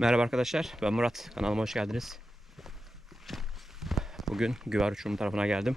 Merhaba arkadaşlar, ben Murat. Kanalıma hoş geldiniz. Bugün Güver Uçurum tarafına geldim.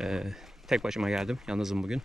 Ee, tek başıma geldim, yalnızım bugün.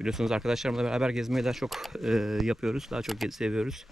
Biliyorsunuz arkadaşlarımla beraber gezmeyi daha çok e, yapıyoruz, daha çok seviyoruz.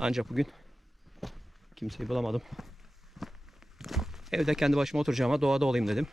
Ancak bugün kimseyi bulamadım. Evde kendi başıma oturacağım ama doğada olayım dedim.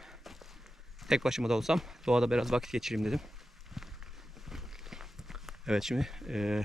Tek başıma da olsam doğada biraz vakit geçireyim dedim. Evet şimdi e,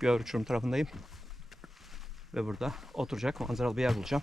Güver Uçurum tarafındayım. Ve burada oturacak manzaralı bir yer bulacağım.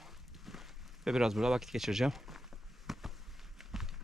Ve biraz burada vakit geçireceğim.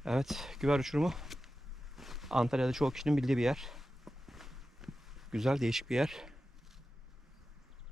Evet, Güver Uçurumu Antalya'da çoğu kişinin bildiği bir yer. Güzel, değişik bir yer.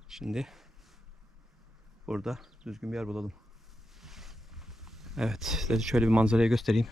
Şimdi burada düzgün bir yer bulalım. Evet, size şöyle bir manzarayı göstereyim.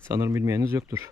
Sanırım bilmeyeniniz yoktur.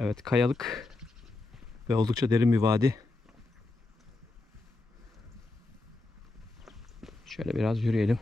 Evet kayalık ve oldukça derin bir vadi. Şöyle biraz yürüyelim.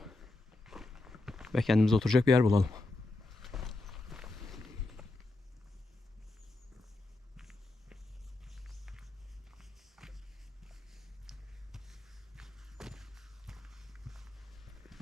Ve kendimize oturacak bir yer bulalım.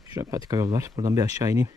Şurada patika yol var. Buradan bir aşağı ineyim.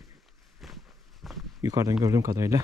Yukarıdan gördüğüm kadarıyla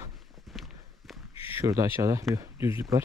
Şurada aşağıda bir düzlük var.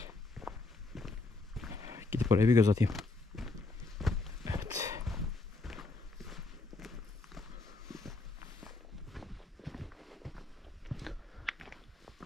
Gidip oraya bir göz atayım. Evet.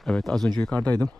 Evet az önce yukarıdaydım.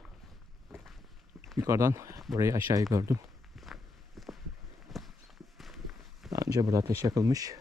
Yukarıdan burayı aşağıya gördüm. Daha önce burada ateş yakılmış.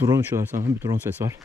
Drone uçuyorlar sanırım. Bir drone ses var.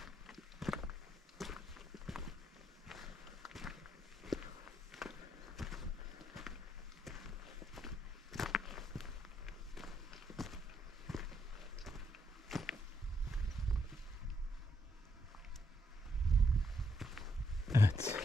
Evet.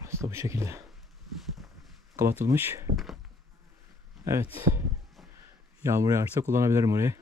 Burası da bu şekilde. Kapatılmış. Evet. Yağmur yağarsa kullanabilirim orayı.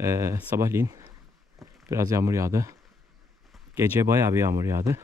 Ee, sabahleyin biraz yağmur yağdı. Gece bayağı bir yağmur yağdı.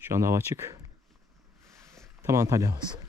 Şu anda hava açık. Tam Antalya havası.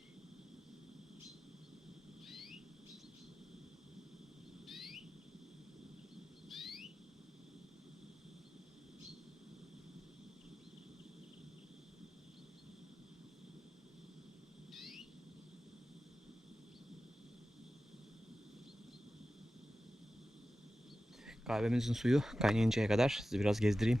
Kahvemizin suyu kaynayıncaya kadar sizi biraz gezdireyim.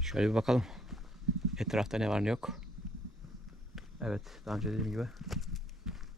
Şöyle bir bakalım. Etrafta ne var ne yok. Evet daha önce dediğim gibi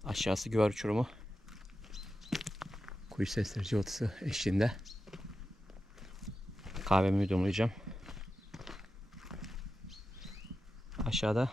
aşağısı güver uçurumu. Kuş sesleri cıvıltısı eşliğinde kahvemi yudumlayacağım. Aşağıda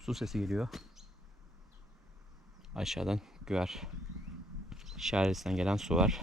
su sesi geliyor. Aşağıdan güver şelalesinden gelen su var.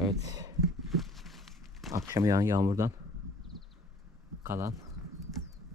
Evet. Akşam yağan yağmurdan kalan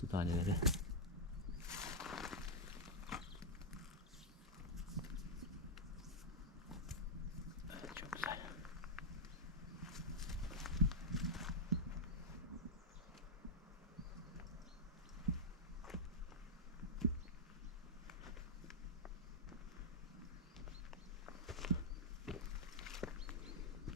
su taneleri.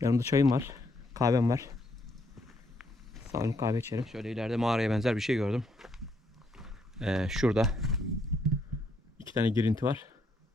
Yanımda çayım var. Kahvem var. Sanırım kahve içerim. Şöyle ileride mağaraya benzer bir şey gördüm. Ee, şurada iki tane girinti var.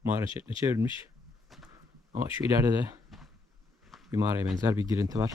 Mağara şekline çevrilmiş. Ama şu ileride de bir mağaraya benzer bir girinti var.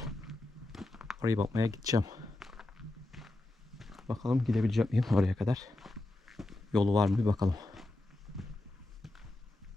Oraya bakmaya gideceğim. Bakalım gidebilecek miyim oraya kadar. Yolu var mı bir bakalım.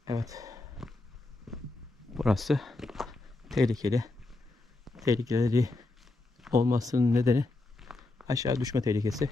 Evet. Burası tehlikeli. Tehlikeli olmasının nedeni aşağı düşme tehlikesi.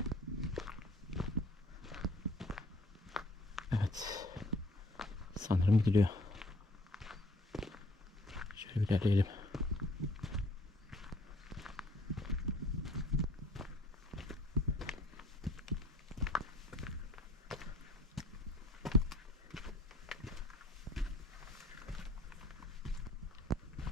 Evet. Sanırım gidiliyor. Şöyle bir ilerleyelim.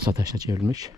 Evet orası taşla çevrilmiş.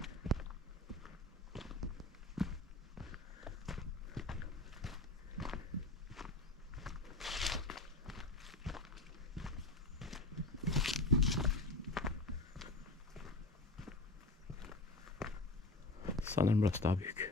Sanırım burası daha büyük.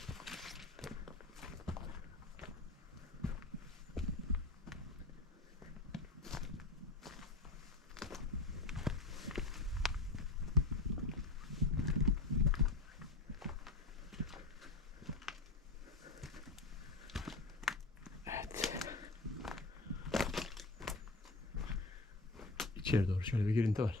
İçeri doğru şöyle bir girinti var.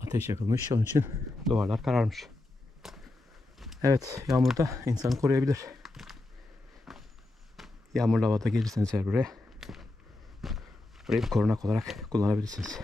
Ateş yakılmış. Onun için duvarlar kararmış. Evet, yağmurda insanı koruyabilir. Yağmurlu havada gelirseniz eğer buraya burayı bir korunak olarak kullanabilirsiniz.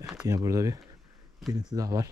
Evet, yine burada bir girinti daha var.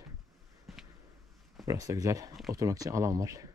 Burası da güzel. Oturmak için alan var.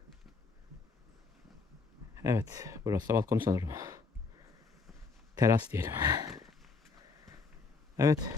Evet, burası da balkonu sanırım. Teras diyelim. Evet.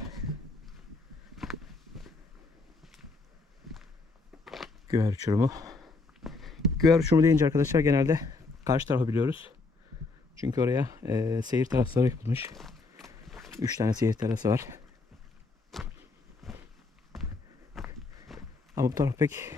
Göğer uçurumu. Göğer uçurumu deyince arkadaşlar genelde karşı tarafı biliyoruz. Çünkü oraya e, seyir terasları yapılmış. 3 tane seyir terası var. Ama bu taraf pek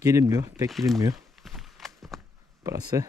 gelinmiyor. Pek bilinmiyor. Burası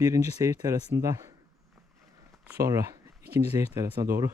birinci seyir terasından sonra ikinci seyir terasına doğru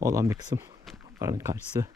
olan bir kısım. Paranın karşısı.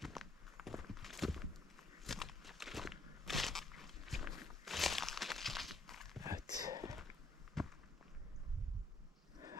Evet.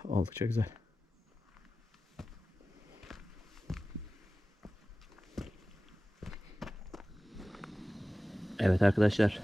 Oldukça güzel. Evet arkadaşlar.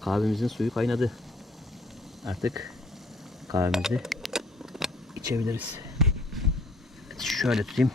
Kahvemizin suyu kaynadı. Artık kahvemizi içebiliriz. Şöyle tutayım.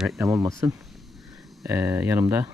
Reklam olmasın. Ee, yanımda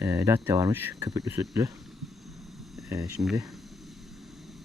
e, latte varmış. Köpüklü sütlü. Ee, şimdi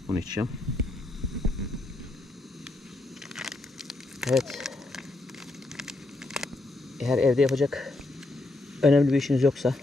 bunu içeceğim. Evet. Eğer evde yapacak önemli bir işiniz yoksa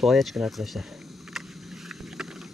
doğaya çıkın arkadaşlar.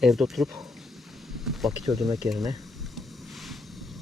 Evde oturup vakit öldürmek yerine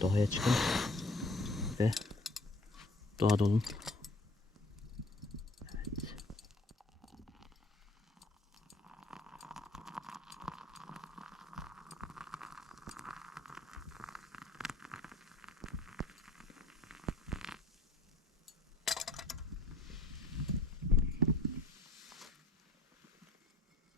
doğaya çıkın ve doğada olun.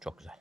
Çok güzel.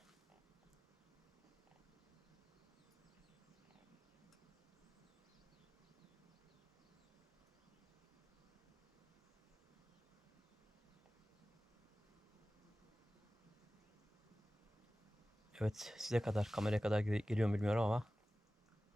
Evet size kadar kameraya kadar geliyor bilmiyorum ama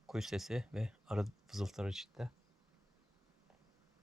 kuş sesi ve arı fızıltıları ciddi.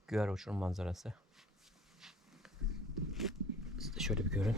Güver uçurum manzarası. Siz de şöyle bir görün.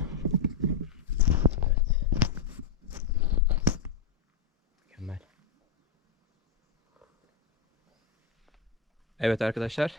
Evet arkadaşlar.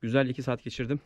Güzel iki saat geçirdim.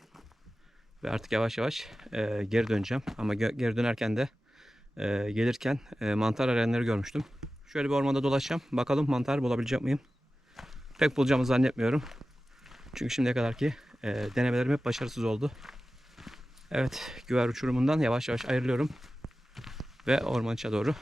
Ve artık yavaş yavaş e, geri döneceğim. Ama geri dönerken de e, gelirken e, mantar arayanları görmüştüm. Şöyle bir ormanda dolaşacağım. Bakalım mantar bulabilecek miyim? Pek bulacağımı zannetmiyorum. Çünkü şimdiye kadar ki e, denemelerim hep başarısız oldu. Evet, güver uçurumundan yavaş yavaş ayrılıyorum. Ve orman içe doğru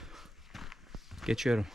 geçiyorum.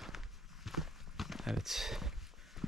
Evet.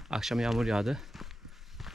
Akşam yağmur yağdı.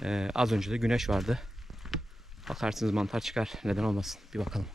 E, az önce de güneş vardı. Bakarsınız mantar çıkar. Neden olmasın? Bir bakalım.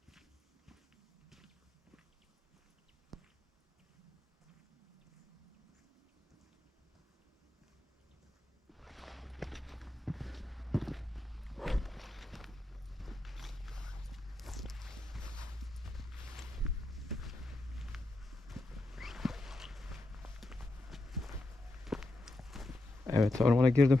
Evet ormana girdim.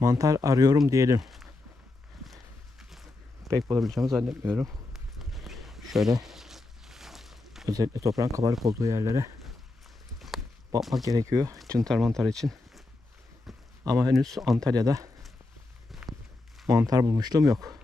Mantar arıyorum diyelim. Pek bulabileceğimi zannetmiyorum. Şöyle özellikle toprağın kabarık olduğu yerlere bakmak gerekiyor. Çıntar mantar için. Ama henüz Antalya'da mantar bulmuşluğum yok.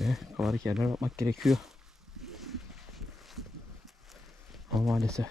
Şöyle kabarık yerlere bakmak gerekiyor. Ama maalesef.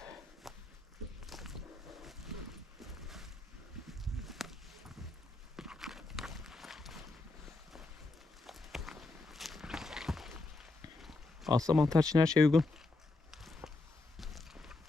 Aslında mantar için her şey uygun.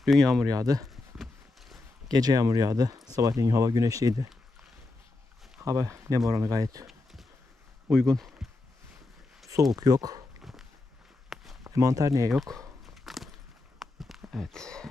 Dün yağmur yağdı. Gece yağmur yağdı. Sabahleyin hava güneşliydi. Hava nem oranı gayet uygun. Soğuk yok. Mantar niye yok? Evet.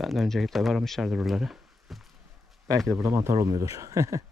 Benden önce tabi aramışlardır buraları. Belki de burada mantar olmuyordur.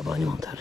Yabani mantar.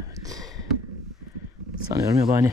Evet. Sanıyorum yabani.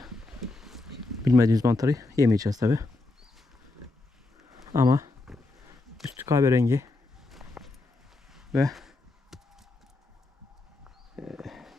Bilmediğimiz mantarı yemeyeceğiz tabi. Ama üstü kahverengi ve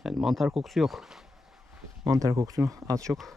Yani mantar kokusu yok. Mantar kokusunu az çok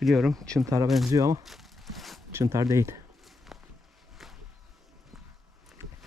biliyorum. Çıntara benziyor ama çıntar değil.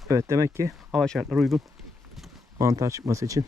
Evet demek ki hava şartları uygun. Mantar çıkması için.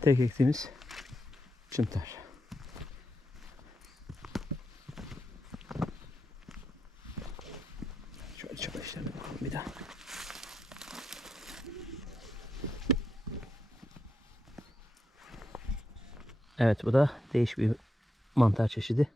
Tek eksiğimiz çıntar. Şöyle bakalım bir daha. Evet bu da değişik bir mantar çeşidi.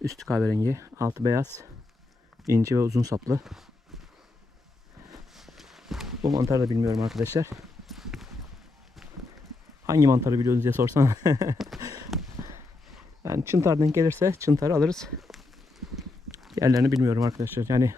Üstü kahverengi, altı beyaz, ince ve uzun saplı. Bu mantarı da bilmiyorum arkadaşlar. Hangi mantarı biliyorsunuz diye sorsan. yani çıntar denk gelirse çıntarı alırız. Yerlerini bilmiyorum arkadaşlar. Yani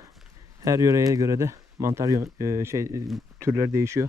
her yöreye göre de Mantar e, şey e, türleri değişiyor.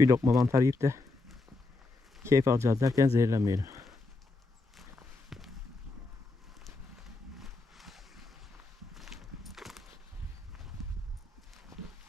Bir lokma mantar yiyip de keyif alacağız derken zehirlenmeyelim.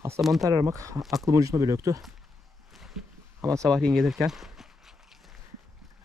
Aslında mantar aramak aklım ucunda bile yoktu. Ama sabahleyin gelirken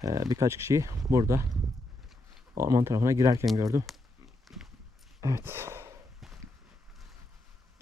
eee, birkaç kişiyi burada orman tarafına girerken gördüm. Evet.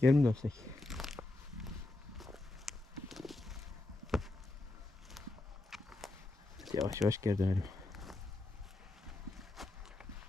Geri mi dönsek? Yavaş yavaş geri dönelim.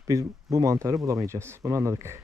Biz bu mantarı bulamayacağız. Bunu anladık.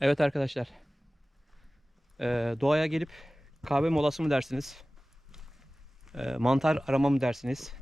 Evet arkadaşlar. Ee, doğaya gelip kahve molası mı dersiniz? Ee, mantar arama mı dersiniz?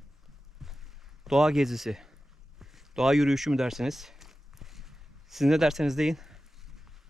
Doğa gezisi. Doğa yürüyüşü mü dersiniz? Siz ne derseniz deyin.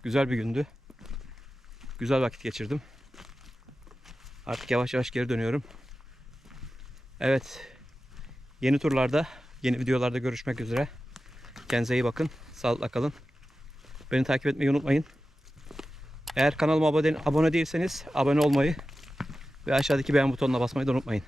Güzel bir gündü. Güzel vakit geçirdim. Artık yavaş yavaş geri dönüyorum. Evet. Yeni turlarda, yeni videolarda görüşmek üzere. Kendinize iyi bakın. Sağlıkla kalın. Beni takip etmeyi unutmayın. Eğer kanalıma abone, değilseniz abone olmayı ve aşağıdaki beğen butonuna basmayı da unutmayın.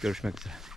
Görüşmek üzere.